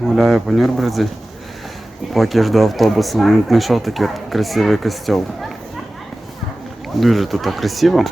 Гуляю по Нюрнберзі, поки жду автобусу. Він знайшов такий от красивий костьол. Дуже тут красиво.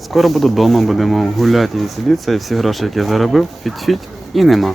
Скоро буду вдома, будемо гуляти і сидіти, і всі гроші, які я заробив, фіть-фіть і нема.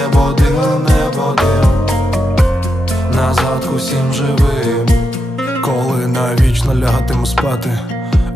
лягатиму спати,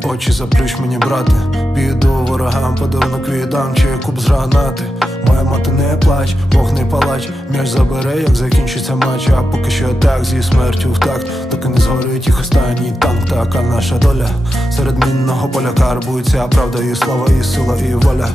очі заплющ мені, брате, піду ворогам, подарунок віддам, чи куб з гранати. Моя мати не плач, Бог не палач, м'яч забере, як закінчиться матч, а поки що так зі смертю в такт, доки не згорить їх останній танк, така наша доля. Серед мінного поля карбується правда і слава, і сила, і воля.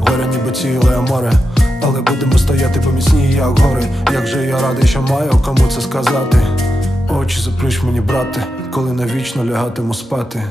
Горя ніби ціле море, але будемо стояти поміцні, як гори. Як же я радий, що маю кому це сказати. Очі заплющ мені, брате, коли навічно лягатиму спати.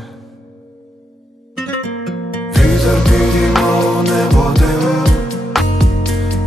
Вітер підіймав небо дим,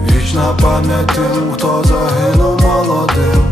вічна пам'ять тим, хто загинув молодим.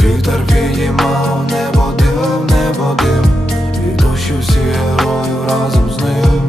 Вітер підіймав небо дим, небо дим, і душі всі героїв разом з ним.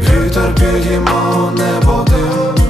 Вітер підіймав небо дим,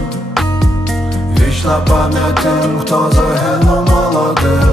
вічна пам'ять тим, хто загинув молодим.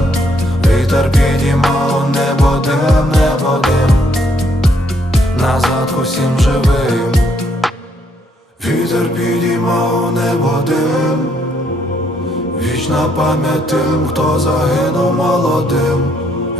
Вітер підіймав небо дим, небо дим, назад усім живим. Вітер підіймав небо дим, вічна пам'ять тим, хто загинув молодим.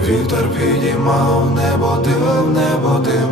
Вітер підіймав небо дим, небо дим,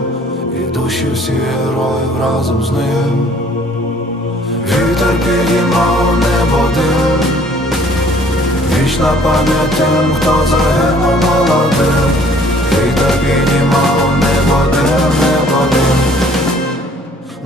і душі всі героїв разом з ним. Вітер підіймав небо дим, вічна пам'ять тим, хто загинув молодим. Вітер підіймав небо дим, небо дим,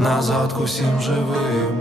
назад усім живим.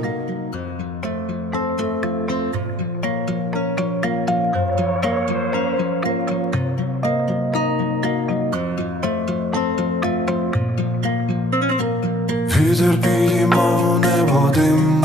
Вітер підіймав небо дим,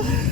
Oh.